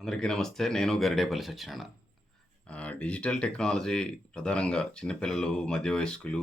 అందరికీ నమస్తే. నేను గరిడేపల్లి సత్యనారాయణ. డిజిటల్ టెక్నాలజీ ప్రధానంగా చిన్నపిల్లలు మధ్య వయస్కులు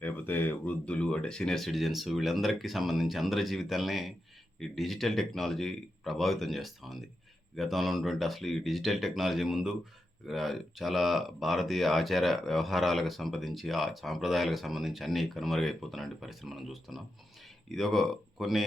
లేకపోతే వృద్ధులు అంటే సీనియర్ సిటిజన్స్ వీళ్ళందరికీ సంబంధించి అందరి జీవితాలనే ఈ డిజిటల్ టెక్నాలజీ ప్రభావితం చేస్తూ ఉంది. గతంలో ఉన్నటువంటి అసలు ఈ డిజిటల్ టెక్నాలజీ ముందు చాలా భారతీయ ఆచార వ్యవహారాలకు సంబంధించి ఆ సాంప్రదాయాలకు సంబంధించి అన్నీ కనుమరుగైపోతున్నటువంటి పరిస్థితి మనం చూస్తున్నాం. ఇది ఒక కొన్ని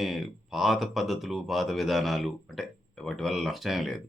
పాత పద్ధతులు పాత విధానాలు అంటే వాటి వల్ల నష్టం లేదు.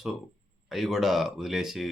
సో అవి కూడా వదిలేసి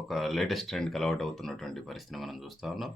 ఒక లేటెస్ట్ ట్రెండ్కి అలవాటు అవుతున్నటువంటి పరిస్థితిని మనం చూస్తూ ఉన్నాం.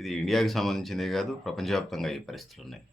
ఇది ఇండియాకి సంబంధించిందే కాదు ప్రపంచవ్యాప్తంగా ఈ పరిస్థితులు ఉన్నాయి.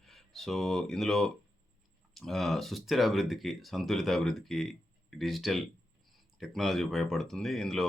సో ఇందులో సుస్థిర అభివృద్ధికి సంతులిత అభివృద్ధికి డిజిటల్ టెక్నాలజీ ఉపయోగపడుతుంది. ఇందులో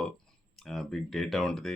బిగ్ డేటా ఉంటుంది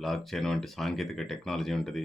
బ్లాక్ చైన్ వంటి సాంకేతిక టెక్నాలజీ ఉంటుంది.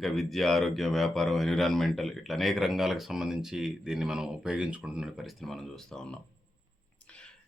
ఇంకా విద్య ఆరోగ్యం వ్యాపారం ఎన్విరాన్మెంటల్ ఇట్లా అనేక రంగాలకు సంబంధించి దీన్ని మనం ఉపయోగించుకుంటున్న పరిస్థితిని మనం చూస్తూ ఉన్నాం.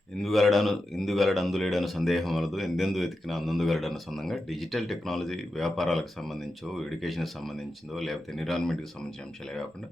ఇందుగలడను ఇందుగలడు అందులేడను సందేహం వలదు. ఎందెందు వెతికిన అందుగలడను సొంతంగా డిజిటల్ టెక్నాలజీ వ్యాపారాలకు సంబంధించో ఎడ్యుకేషన్కి సంబంధించిందో లేకపోతే ఎన్విరాన్మెంట్కి సంబంధించిన అంశాలే కాకుండా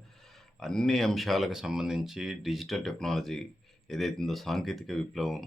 అన్ని అంశాలకు సంబంధించి డిజిటల్ టెక్నాలజీ ఏదైతుందో సాంకేతిక విప్లవం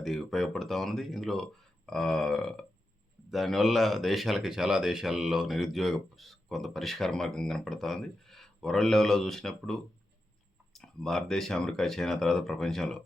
అది ఉపయోగపడుతూ ఉంది ఇందులో దానివల్ల దేశాలకి చాలా దేశాలలో నిరుద్యోగ కొంత పరిష్కార మార్గం కనపడుతుంది. వరల్డ్ లెవెల్లో చూసినప్పుడు భారతదేశం అమెరికా చైనా తర్వాత ప్రపంచంలో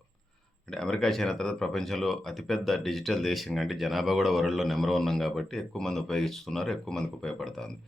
అంటే అమెరికా చైనా తర్వాత ప్రపంచంలో అతిపెద్ద డిజిటల్ దేశంగా అంటే జనాభా కూడా వరల్డ్లో నెంబర్ ఉన్నాం కాబట్టి ఎక్కువ మంది ఉపయోగిస్తున్నారు ఎక్కువ మందికి ఉపయోగపడుతుంది.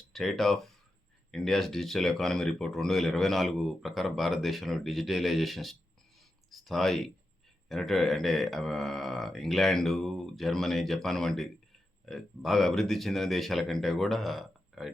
State of India's digital economy report రెండు వేల ఇరవై నాలుగు ప్రకారం భారతదేశంలో డిజిటలైజేషన్ స్థాయి యునైటెడ్ అంటే ఇంగ్లాండు జర్మనీ జపాన్ వంటి బాగా అభివృద్ధి చెందిన దేశాల కంటే కూడా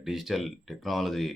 డిజిటల్ టెక్నాలజీ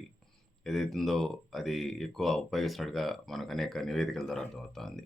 ఏదైతుందో అది ఎక్కువ ఉపయోగిస్తున్నట్టుగా మనకు అనేక నివేదికల ద్వారా అర్థమవుతుంది.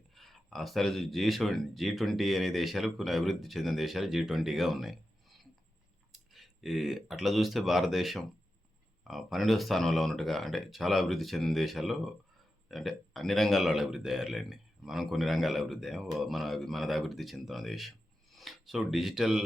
అసలు జీ జీ ట్వంటీ అనే దేశాలు కొన్ని అభివృద్ధి చెందిన దేశాలు జీ ట్వంటీగా ఉన్నాయి. ఈ అట్లా చూస్తే భారతదేశం పన్నెండవ స్థానంలో ఉన్నట్టుగా అంటే చాలా అభివృద్ధి చెందిన దేశాల్లో అంటే అన్ని రంగాల్లో వాళ్ళు అభివృద్ధి అయ్యారులేండి. మనం కొన్ని రంగాల్లో అభివృద్ధి అయ్యాం. మన మనది అభివృద్ధి చెందుతున్న దేశం. సో డిజిటల్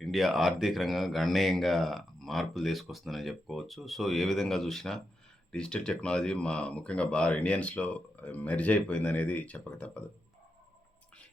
ఇండియా ఆర్థిక రంగంగా గణనీయంగా మార్పులు తీసుకొస్తుందని చెప్పుకోవచ్చు. సో ఏ విధంగా చూసినా డిజిటల్ టెక్నాలజీ మా ముఖ్యంగా బాగా ఇండియన్స్లో మెర్జ్ అయిపోయింది అనేది చెప్పక తప్పదు.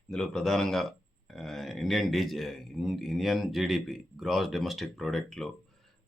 ఇందులో ప్రధానంగా ఇండియన్ డిజి ఇన్- ఇండియన్ జీడిపి గ్రాస్ డొమెస్టిక్ ప్రోడక్ట్లో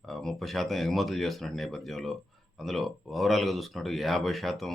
ముప్పై శాతం ఎగుమతులు చేస్తున్న నేపథ్యంలో అందులో ఓవరాల్గా చూసుకున్నట్టు యాభై శాతం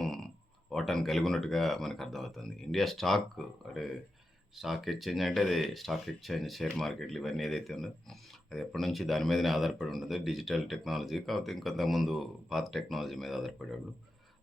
ఓటాన్ని కలిగి ఉన్నట్టుగా మనకు అర్థమవుతుంది. ఇండియా స్టాక్ అంటే స్టాక్ ఎక్స్చేంజ్ అంటే అది స్టాక్ ఎక్స్చేంజ్ షేర్ మార్కెట్లు ఇవన్నీ ఏదైతే ఉందో అది ఎప్పటి నుంచి దాని మీదనే ఆధారపడి ఉంటుంది డిజిటల్ టెక్నాలజీ కాకపోతే ఇంకొంతకుముందు పాత టెక్నాలజీ మీద ఆధారపడేవాళ్ళు.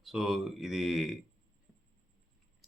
సో ఇది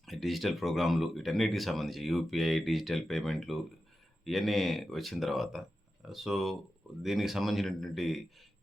డిజిటల్ ప్రోగ్రాంలు వీటన్నిటికి సంబంధించి యూపీఐ డిజిటల్ పేమెంట్లు ఇవన్నీ వచ్చిన తర్వాత సో దీనికి సంబంధించినటువంటి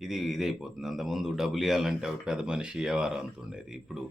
ఇది ఇదైపోతుంది. అంతకుముందు డబ్బులు ఇవ్వాలంటే ఒక పెద్ద మనిషి వ్యవహారం అంత ఉండేది ఇప్పుడు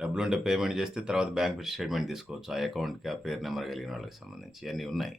డబ్బులు ఉంటే పేమెంట్ చేస్తే తర్వాత బ్యాంక్ స్టేట్మెంట్ తీసుకోవచ్చు. ఆ అకౌంట్కి ఆ పేరు నెంబర్ కలిగిన వాళ్ళకి సంబంధించి అన్నీ ఉన్నాయి.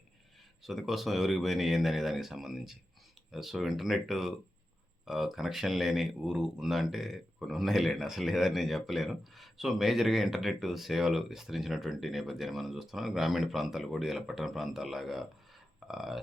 సో అందుకోసం ఎవరికి పోయినాయి ఏందనే దానికి సంబంధించి. సో ఇంటర్నెట్ కనెక్షన్ లేని ఊరు ఉందంటే కొన్ని ఉన్నాయి లేండి అసలు లేదని నేను చెప్పలేను. సో మేజర్గా ఇంటర్నెట్ సేవలు విస్తరించినటువంటి నేపథ్యాన్ని మనం చూస్తున్నాం. గ్రామీణ ప్రాంతాలు కూడా ఇలా పట్టణ ప్రాంతాల్లాగా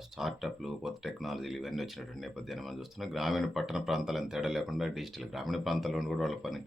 స్టార్టప్లు కొత్త టెక్నాలజీలు ఇవన్నీ వచ్చినటువంటి నేపథ్యాన్ని మనం చూస్తున్నాం గ్రామీణ పట్టణ ప్రాంతాలను తేడా లేకుండా డిజిటల్ గ్రామీణ ప్రాంతాల్లో కూడా వాళ్ళ పని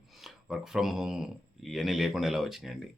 వర్క్ ఫ్రమ్ హోమ్ ఇవన్నీ లేకుండా ఎలా వచ్చినాయండి?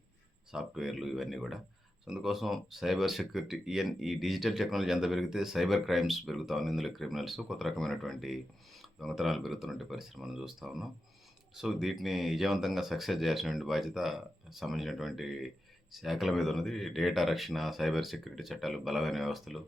సాఫ్ట్వేర్లు ఇవన్నీ కూడా. సో అందుకోసం సైబర్ సెక్యూరిటీ ఇవన్నీ ఈ డిజిటల్ టెక్నాలజీ ఎంత పెరిగితే సైబర్ క్రైమ్స్ పెరుగుతా ఉన్నాయి. ఇందులో క్రిమినల్స్ కొత్త రకమైనటువంటి దొంగతనాలు పెరుగుతున్నటువంటి పరిస్థితి మనం చూస్తూ ఉన్నాం. సో వీటిని విజయవంతంగా సక్సెస్ చేసినటువంటి బాధ్యత సంబంధించినటువంటి శాఖల మీద ఉన్నది. డేటా రక్షణ సైబర్ సెక్యూరిటీ చట్టాలు బలమైన వ్యవస్థలు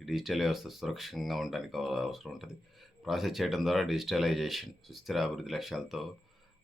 ఈ డిజిటల్ వ్యవస్థ సురక్షితంగా ఉండడానికి అవసరం ఉంటుంది. ప్రాసెస్ చేయడం ద్వారా డిజిటలైజేషన్ సుస్థిర అభివృద్ధి లక్ష్యాలతో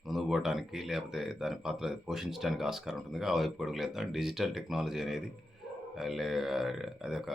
ముందుకు పోవడానికి లేకపోతే దాని పాత్ర పోషించడానికి ఆస్కారం ఉంటుంది. ఆ వైపు కూడా లేదా. డిజిటల్ టెక్నాలజీ అనేది ఆ, లే అదొక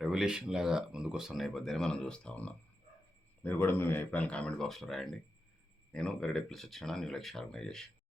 రెవల్యూషన్ లాగా ముందుకు వస్తున్న నేపథ్యాన్ని మనం చూస్తూ ఉన్నాం. మీరు కూడా మీ అభిప్రాయాలు కామెంట్ బాక్స్లో రాయండి. నేను గరిడెప్లస్ వచ్చిన న్యూ లక్ష్య ఆర్గనైజేషన్